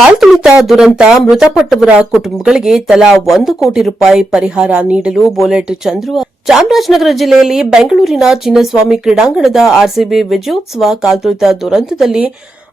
ಕಾಲ್ತುಳಿತ ದುರಂತ ಮೃತಪಟ್ಟವರ ಕುಟುಂಬಗಳಿಗೆ ತಲಾ ಒಂದು ಕೋಟಿ ರೂಪಾಯಿ ಪರಿಹಾರ ನೀಡಲು ಬುಲೆಟ್ ಚಂದ್ರು ಚಾಮರಾಜನಗರ ಜಿಲ್ಲೆಯಲ್ಲಿ ಬೆಂಗಳೂರಿನ ಚಿನ್ನಸ್ವಾಮಿ ಕ್ರೀಡಾಂಗಣದ ಆರ್ಸಿಬಿ ವಿಜಯೋತ್ಸವ ಕಾಲ್ತುಳಿತ ದುರಂತದಲ್ಲಿ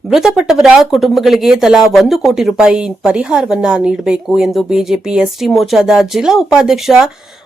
ಮೃತಪಟ್ಟವರ ಕುಟುಂಬಗಳಿಗೆ ತಲಾ ಒಂದು ಕೋಟಿ ರೂಪಾಯಿ ಪರಿಹಾರವನ್ನ ನೀಡಬೇಕು ಎಂದು ಬಿಜೆಪಿ ಎಸ್ಟಿ ಮೋರ್ಚಾದ ಜಿಲ್ಲಾ ಉಪಾಧ್ಯಕ್ಷ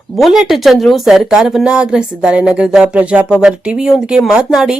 ಬುಲೆಟ್ ಚಂದ್ರು ಸರ್ಕಾರವನ್ನ ಆಗ್ರಹಿಸಿದ್ದಾರೆ. ನಗರದ ಪ್ರಜಾಪವರ್ ಟಿವಿಯೊಂದಿಗೆ ಮಾತನಾಡಿ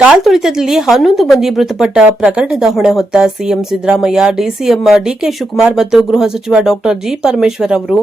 ಕಾಲ್ತುಳಿತದಲ್ಲಿ ಹನ್ನೊಂದು ಮಂದಿ ಮೃತಪಟ್ಟ ಪ್ರಕರಣದ ಹೊಣೆ ಹೊತ್ತ CM Siddaramaiah, DCM DK Shivakumar ಮತ್ತು ಗೃಹ ಸಚಿವ ಡಾ ಜಿ ಪರಮೇಶ್ವರ್ ಅವರು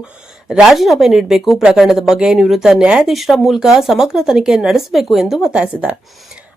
ರಾಜೀನಾಮೆ ನೀಡಬೇಕು. ಪ್ರಕರಣದ ಬಗ್ಗೆ ನಿವೃತ್ತ ನ್ಯಾಯಾಧೀಶರ ಮೂಲಕ ಸಮಗ್ರ ತನಿಖೆ ನಡೆಸಬೇಕು ಎಂದು ಒತ್ತಾಯಿಸಿದ್ದಾರೆ.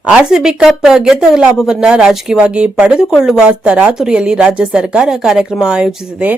ಆರ್ಸಿಬಿ ಕಪ್ ಗೆದ್ದ ಲಾಭವನ್ನ ರಾಜಕೀಯವಾಗಿ ಪಡೆದುಕೊಳ್ಳುವ ತರಾತುರಿಯಲ್ಲಿ ರಾಜ್ಯ ಸರ್ಕಾರ ಕಾರ್ಯಕ್ರಮ ಆಯೋಜಿಸಿದೆ.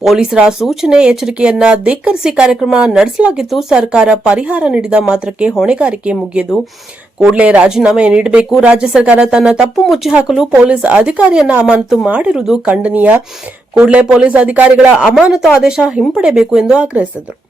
ಪೊಲೀಸರ ಸೂಚನೆ, ಎಚ್ಚರಿಕೆಯನ್ನ ಧಿಕ್ಕರಿಸಿ ಕಾರ್ಯಕ್ರಮ ನಡೆಸಲಾಗಿತ್ತು ಸರ್ಕಾರ ಪರಿಹಾರ ನೀಡಿದ ಮಾತ್ರಕ್ಕೆ ಹೊಣೆಗಾರಿಕೆ ಮುಗಿಯದು. ಕೂಡಲೇ ರಾಜೀನಾಮೆ ನೀಡಬೇಕು. ರಾಜ್ಯ ಸರ್ಕಾರ ತನ್ನ ತಪ್ಪು ಮುಚ್ಚಿ ಹಾಕಲು ಪೊಲೀಸ್ ಅಧಿಕಾರಿಯನ್ನ ಅಮಾನತು ಮಾಡಿರುವುದು ಖಂಡನೀಯ. ಕೂಡಲೇ ಪೊಲೀಸ್ ಅಧಿಕಾರಿಗಳ ಅಮಾನತು ಆದೇಶ ಹಿಂಪಡೆಯಬೇಕು ಎಂದು ಆಗ್ರಹಿಸಿದರು.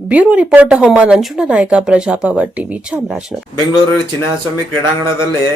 ಬ್ಯೂರೋ ರಿಪೋರ್ಟ್ ಹೊಮ್ಮ ನಂಜುಂಡ ನಾಯಕ ಪ್ರಜಾಪವರ್ ಟಿವಿ ಚಾಮರಾಜನಗರ. ಬೆಂಗಳೂರಲ್ಲಿ ಚಿನ್ನಸ್ವಾಮಿ ಕ್ರೀಡಾಂಗಣದಲ್ಲಿ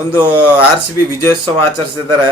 ಒಂದು ಆರ್ ಸಿ ಬಿ ವಿಜಯೋತ್ಸವ ಆಚರಿಸಿದ್ದಾರೆ.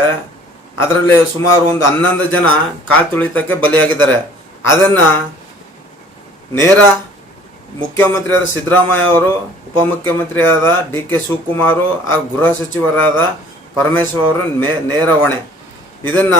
ಅದರಲ್ಲಿ ಸುಮಾರು ಒಂದು ಹನ್ನೊಂದು ಜನ ಕಾಲು ತುಳಿತಕ್ಕೆ ಬಲಿಯಾಗಿದ್ದಾರೆ. ಅದನ್ನು ನೇರ ಮುಖ್ಯಮಂತ್ರಿಯಾದ ಸಿದ್ದರಾಮಯ್ಯ ಅವರು, ಉಪಮುಖ್ಯಮಂತ್ರಿಯಾದ ಡಿ ಕೆ ಶಿವಕುಮಾರ್ ಹಾಗೂ ಗೃಹ ಸಚಿವರಾದ ಪರಮೇಶ್ವರ್ ಅವರು ನೇರ ಹೊಣೆ. ಇದನ್ನ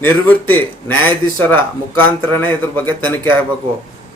ನಿರ್ವೃತ್ತಿ ನ್ಯಾಯಾಧೀಶರ ಮುಖಾಂತರನೇ ಇದ್ರ ಬಗ್ಗೆ ತನಿಖೆ ಆಗಬೇಕು.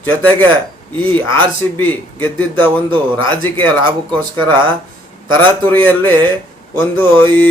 ಜೊತೆಗೆ ಈ ಆರ್ ಸಿ ಬಿ ಗೆದ್ದಿದ್ದ ಒಂದು ರಾಜಕೀಯ ಲಾಭಕ್ಕೋಸ್ಕರ ತರಾತುರಿಯಲ್ಲಿ ಒಂದು ಈ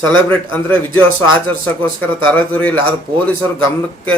ಸೆಲೆಬ್ರೇಟ್ ಅಂದರೆ ವಿಜಯೋತ್ಸವ ಆಚರಿಸೋಕ್ಕೋಸ್ಕರ ತರಾತುರಿಯಲ್ಲಿ ಅದು ಪೊಲೀಸರು ಗಮನಕ್ಕೆ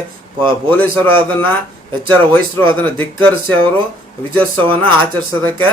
ಪೊಲೀಸರು ಅದನ್ನು ಎಚ್ಚರ ವಹಿಸರು, ಅದನ್ನು ಧಿಕ್ಕರಿಸಿ ಅವರು ವಿಜಯೋತ್ಸವನ ಆಚರಿಸೋದಕ್ಕೆ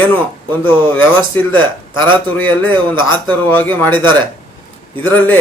ಏನು ಒಂದು ವ್ಯವಸ್ಥೆ ಇಲ್ಲದೆ ತರಾತುರಿಯಲ್ಲಿ ಒಂದು ಆತುರವಾಗಿ ಮಾಡಿದ್ದಾರೆ. ಇದರಲ್ಲಿ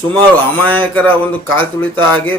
ಸುಮಾರು ಅಮಾಯಕರ ಒಂದು ಕಾಲು ತುಳಿತ ಆಗಿ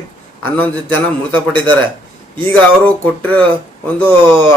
ಹನ್ನೊಂದು ಜನ ಮೃತಪಟ್ಟಿದ್ದಾರೆ. ಈಗ ಅವರು ಕೊಟ್ಟಿರೋ ಒಂದು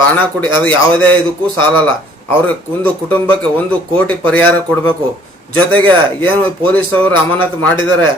ಹಣ ಕೊಡಿ, ಅದು ಯಾವುದೇ ಇದಕ್ಕೂ ಸಾಲಲ್ಲ. ಅವ್ರ ಒಂದು ಕುಟುಂಬಕ್ಕೆ ಒಂದು ಕೋಟಿ ಪರಿಹಾರ ಕೊಡಬೇಕು. ಜೊತೆಗೆ ಏನು ಪೊಲೀಸವರು ಅಮಾನತು ಮಾಡಿದ್ದಾರೆ,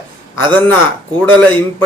ಅದನ್ನ ಕೂಡಲೇ ಹಿಂಪಡಿ